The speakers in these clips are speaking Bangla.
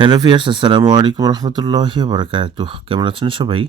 হ্যালো ফিয়ার্স আসসালামু আলাইকুম রহমতুল্লাহ বারকাত কেমন আছেন সবাই?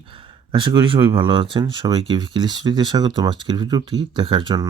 আশা করি সবাই ভালো আছেন। সবাইকে ভিকিল স্টুডিওতে স্বাগতম আজকের ভিডিওটি দেখার জন্য।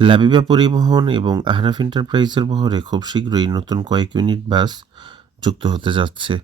লাবিবা পরিবহন এবং আহনাফ এন্টারপ্রাইজের বহরে খুব শীঘ্রই নতুন কয়েক ইউনিট বাস যুক্ত হতে যাচ্ছে।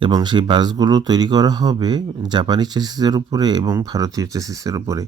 এবং সেই বাসগুলো তৈরি করা হবে জাপানি চেসিসের উপরে এবং ভারতীয় চেসিসের উপরে।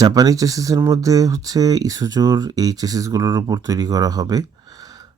জাপানি চেসিসের মধ্যে হচ্ছে ইসুজোর এই চেসিসগুলোর উপর তৈরি করা হবে।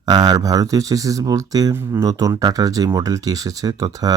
আর ভারতীয় চেসিস বলতে নতুন টাটার যে মডেলটি এসেছে তথা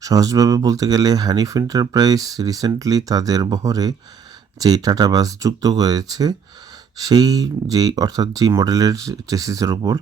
সহজভাবে বলতে গেলে হানিফ এন্টারপ্রাইজ রিসেন্টলি তাদের বহরে যেই টাটা বাস যুক্ত হয়েছে, সেই যেই অর্থাৎ যেই মডেলের চেসিসের উপর।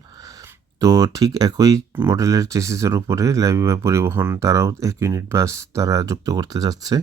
তো ঠিক একই মডেলের চেসিসের উপরে লাইবিবা পরিবহন তারাও এক ইউনিট বাস তারা যুক্ত করতে যাচ্ছে।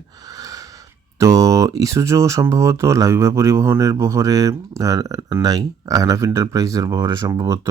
তো ইসুজো সম্ভবত লাবিবা পরিবহনের বহরে নাই। আহনাফ এন্টারপ্রাইজের বহরে সম্ভবত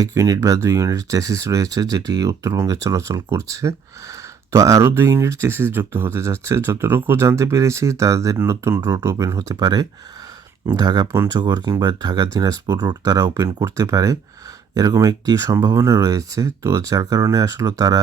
এক ইউনিট বা দুই ইউনিট চেসিস রয়েছে, যেটি উত্তরবঙ্গে চলাচল করছে। তো আরও দুই ইউনিট চেসিস যুক্ত হতে যাচ্ছে। যতটুকু জানতে পেরেছি, তাদের নতুন রোড ওপেন হতে পারে। ঢাকা পঞ্চগড় কিংবা ঢাকা দিনাজপুর রোড তারা ওপেন করতে পারে। এরকম একটি সম্ভাবনা রয়েছে। তো যার কারণে আসলে তারা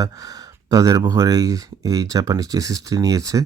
তাদের বহরে এই এই জাপানি চেসিসটি নিয়েছে।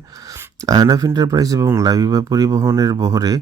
আয়নাফ এন্টারপ্রাইজ এবং লাভিবা পরিবহনের বহরে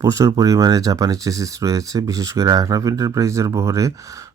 প্রচুর পরিমাণে জাপানি চেসিস রয়েছে। বিশেষ করে আহনাফ এন্টারপ্রাইজের বহরে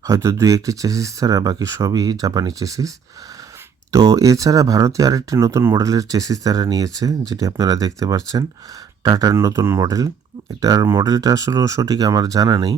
হয়তো দুই একটি চেসিস ছাড়া বাকি সবই জাপানি চেসিস তো এছাড়া ভারতীয় আরেকটি নতুন মডেলের চেসিস তারা নিয়েছে, যেটি আপনারা দেখতে পাচ্ছেন। টাটার নতুন মডেল। এটার মডেলটা আসলে সঠিক আমার জানা নেই,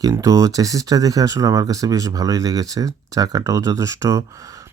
কিন্তু চেসিসটা দেখে আসলে আমার কাছে বেশ ভালোই লেগেছে। চাকাটাও যথেষ্ট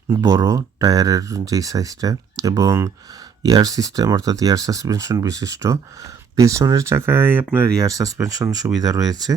বড় টায়ারের যেই সাইজটা এবং ইয়ার সিস্টেম অর্থাৎ ইয়ার সাসপেনশন বিশিষ্ট। পেছনের চাকায় আপনার ইয়ার সাসপেনশন সুবিধা রয়েছে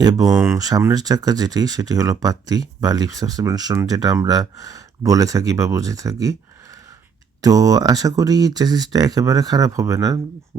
এবং সামনের চাকা যেটি, সেটি হলো পাত্তি বা লিপ সাসপেনশন যেটা আমরা বলে থাকি বা বুঝে থাকি। তো আশা করি চেসিসটা একেবারে খারাপ হবে না।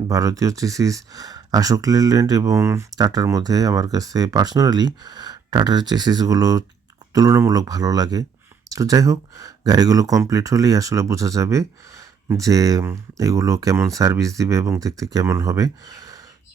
ভারতীয় চেসিস আশোক লেল্যান্ড এবং টাটার মধ্যে আমার কাছে পার্সোনালি টাটার চেসিসগুলো তুলনামূলক ভালো লাগে। তো যাই হোক, গাড়িগুলো কমপ্লিট হলেই আসলে বোঝা যাবে যে এগুলো কেমন সার্ভিস দিবে এবং দেখতে কেমন হবে।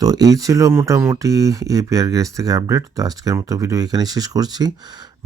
তো এই ছিল মোটামুটি এপিআর গ্যাস থেকে আপডেট তো আজকের মতো ভিডিও এখানে শেষ করছি।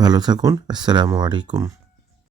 ভালো থাকুন। আসসালামু আলাইকুম।